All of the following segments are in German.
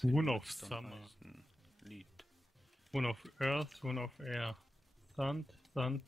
10 Moon of Summer. Eisen, Lead. One of Earth, One of Air. Sand, Sand,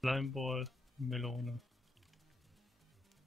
Slimeball, Melone.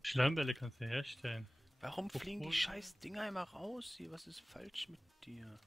Schleimbälle kannst du herstellen. Warum fliegen die Obwohl- scheiß Dinger immer raus hier? Was ist falsch mit dir?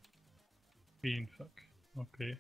Bienenfuck. Okay.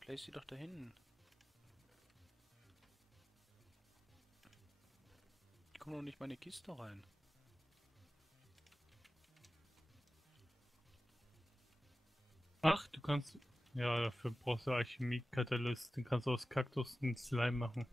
Place sie doch dahin. Ich komme noch nicht meine Kiste rein. Ach, du kannst. Ja, dafür brauchst du Alchemie-Katalyst. Dann kannst du aus Kaktus einen Slime machen.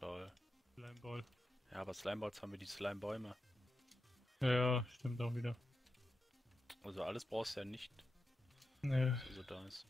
Lol. Slimeball. Ja, aber Slimeballs haben wir die Slimebäume. Ja, ja, stimmt auch wieder. Also alles brauchst du ja nicht, Nee. was so da ist.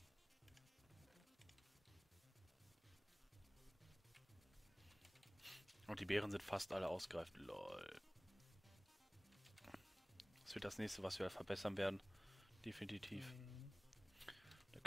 Und die Beeren sind fast alle ausgereift. Lol. Das wird das nächste, was wir verbessern werden. Definitiv. Da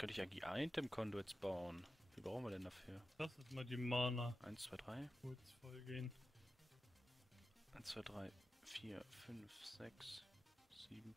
könnte ich eigentlich Item-Conduits bauen. Wie brauchen wir denn dafür? Lass uns mal die Mana 1, 2, 3. kurz vollgehen. 1, 2, 3, 4, 5, 6, 7.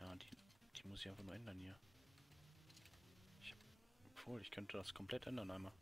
Ja, die, die muss ich einfach nur ändern hier. Ich, obwohl, ich könnte das komplett ändern einmal.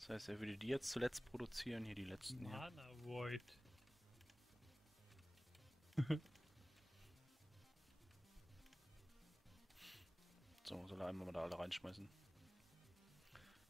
Das heißt, er würde die jetzt zuletzt produzieren, hier die letzten. Mana Void. So, soll er einmal mal da alle reinschmeißen.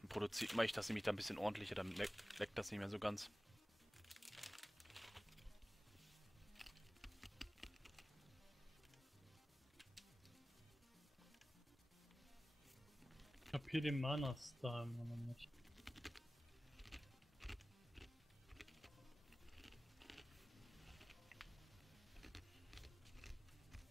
Dann produziert, mache ich das nämlich da ein bisschen ordentlicher, dann leck, leckt das nicht mehr so ganz. Ich hab hier den Mana Star immer noch nicht.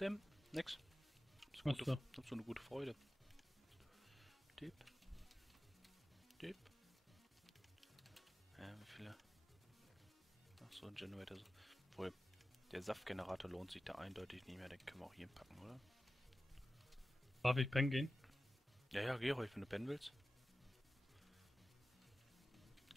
Dem. Nix. Gute, so. so eine gute Freude. Dip. Dip. Ja, wie viele? Ach so, ein Generator. so. Wohl, der Saftgenerator lohnt sich da eindeutig nicht mehr. Den können wir auch hier packen, oder? Darf ich pennen gehen? Ja, ja, geh ruhig, wenn du pennen willst.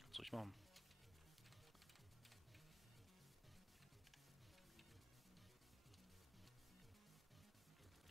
Kannst du ruhig machen.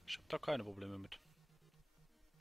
Ich hab da keine Probleme mit.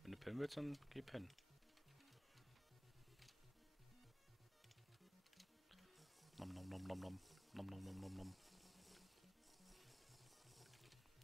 Wenn du pennen willst, dann geh pennen. Nom nom nom nom nom. Nom nom nom nom nom.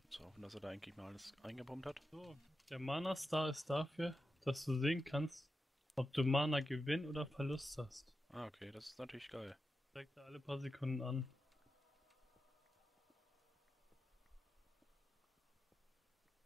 So, hoffen, dass er da eigentlich mal alles eingebombt hat. So, der Mana Star ist dafür, dass du sehen kannst, ob du Mana Gewinn oder Verlust hast. Ah, okay, das ist natürlich geil. Zeigt er alle paar Sekunden an.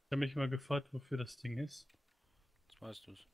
Ich habe mich mal gefragt, wofür das Ding ist. Jetzt weißt du's.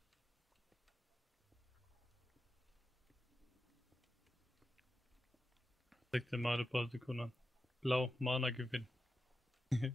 Zeigt er mal alle paar Sekunden an. Blau, Mana Gewinn.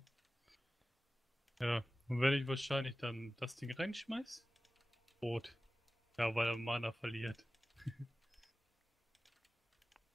ja, und wenn ich wahrscheinlich dann das Ding reinschmeiß? Rot. Ja, weil er Mana verliert.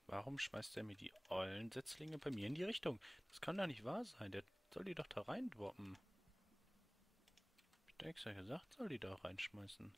Warum schmeißt er mir die ollen Setzlinge bei mir in die Richtung? Das kann doch nicht wahr sein. Der soll die doch da rein dir extra gesagt, soll die da reinschmeißen.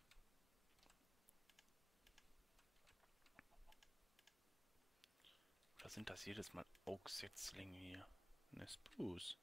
Oder sind das jedes Mal Oak-Setzlinge hier? Ne, Spruce.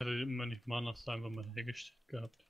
Hat er immer nicht Mana Star einfach mal hergestellt gehabt.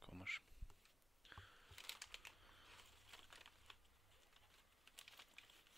Komisch.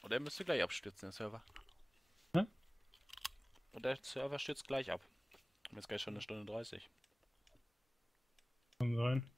Oder er müsste gleich abstürzen, der Server. Hä? Und der Server stürzt gleich ab. Jetzt gleich schon eine Stunde 30. Kann sein.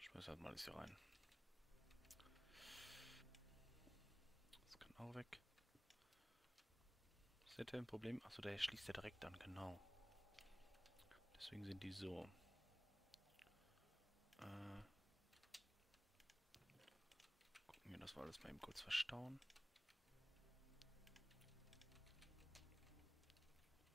Schmeiß halt mal das hier rein. Das kann auch weg. Ist der ein Problem? Achso, der schließt ja direkt an, genau. Deswegen sind die so. Das war alles mal eben kurz verstauen.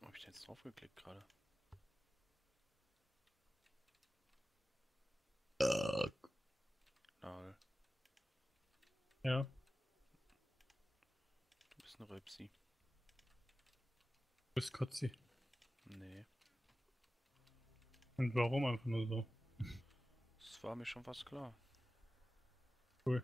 Wo hab ich jetzt drauf geklickt gerade? Lol, Ja. du bist ein Röpsi. Du bist Kotzi. Nee, Und warum einfach nur so? das war mir schon fast klar. Cool.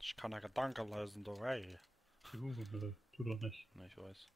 Ich kann ja Gedanken lesen, du ey. Du, tu doch nicht. Na, ich weiß.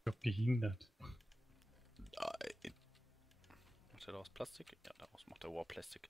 Ich hab behindert. Nein. Macht er daraus Plastik? Ja, daraus macht er Warplastik.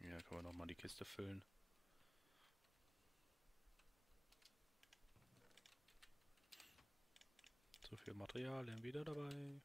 Ja, können wir nochmal die Kiste füllen. So viel Materialien wieder dabei.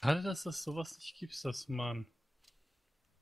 Schade, dass das sowas nicht gibt, dass man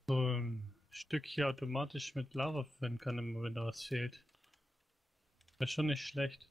so ein Stück hier automatisch mit Lava füllen kann, immer wenn da was fehlt. Wäre schon nicht schlecht.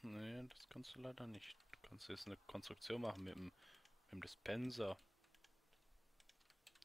Nee, das kannst du leider nicht. Du kannst jetzt eine Konstruktion machen mit dem, mit dem Dispenser.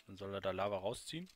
Dann soll er da Lava rausziehen.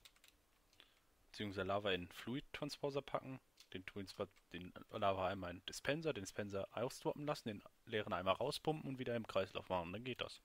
Beziehungsweise Lava in Fluid Transposer packen. Den, Transfer- den Lava einmal in Dispenser, den Dispenser ausdroppen lassen, den leeren einmal rauspumpen und wieder im Kreislauf machen. Dann geht das.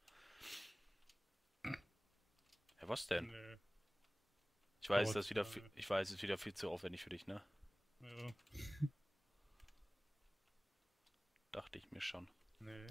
Ja, was denn? Nö. Ich weiß, das ist wieder zu viel, ich weiß, es ist wieder viel zu aufwendig für dich, ne? Ja. Dachte ich mir schon. Nee.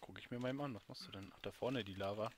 Guck ich mir mal eben an. Was machst du denn? Ach, da vorne die Lava.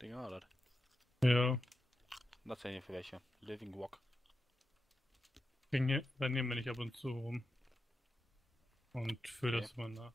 Dinger, oder? Ja. Was denn hier für welche? Living Walk. Hier, dann nehmen wir nicht ab und zu rum. Und füll Okay. das mal nach.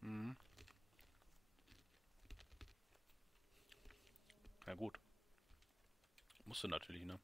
Mhm. Na gut. Musst du natürlich, ne?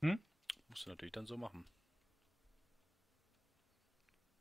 Hm? Musst du natürlich dann so machen.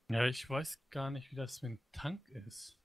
Ja, ich weiß gar nicht, wie das mit dem Tank ist.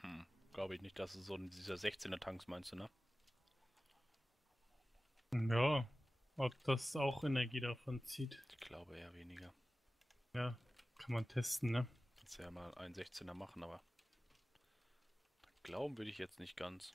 Hm. Glaube ich nicht, dass es so ein dieser 16er Tanks meinst du, ne? Ja, ob das auch Energie davon zieht. Ich glaube eher weniger. Ja, kann man testen, ne? Kannst ja mal einen 16er machen, aber glauben würde ich jetzt nicht ganz.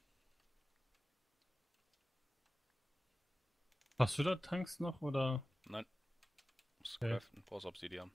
Hast du da Tanks noch oder? Nein. Okay. craften, brauchst Obsidian.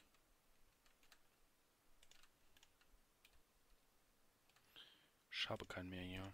Ich habe keinen mehr hier.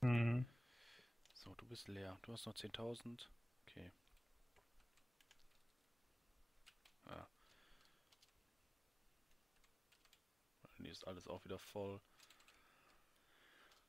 Mhm. So, du bist leer. Du hast noch 10.000. Okay. Hier ist alles auch wieder voll.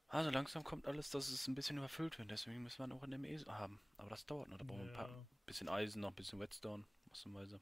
Also langsam kommt alles, dass es ein bisschen überfüllt wird. Deswegen müssen wir noch ein ME haben. Aber das dauert noch. Da brauchen wir ein paar, bisschen Eisen, noch ein bisschen Whetstone. Massenweise.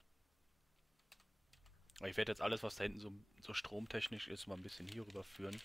Aber ich werde jetzt alles, was da hinten so, so stromtechnisch ist, mal ein bisschen hier rüberführen.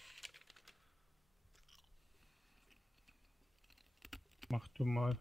Mach du mal.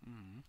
Mhm.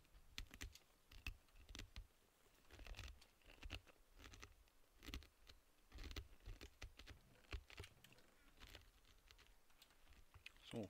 So.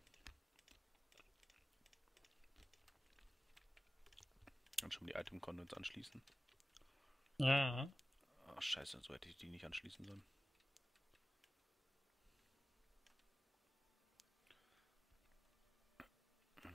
Dann schon die Item-Konto uns anschließen. Ja. Ach, scheiße, so hätte ich die nicht anschließen sollen.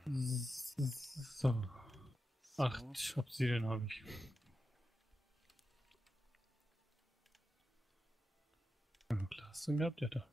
So. Acht Obsidian habe ich. Ja, Glas drin gehabt, ja da.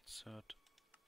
Insert.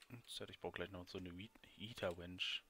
Insert. Ich brauche gleich noch so eine Heat- Heater Wench.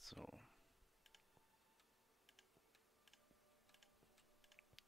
So.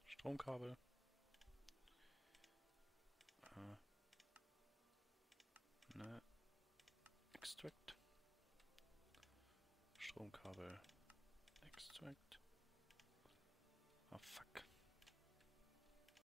Stromkabel.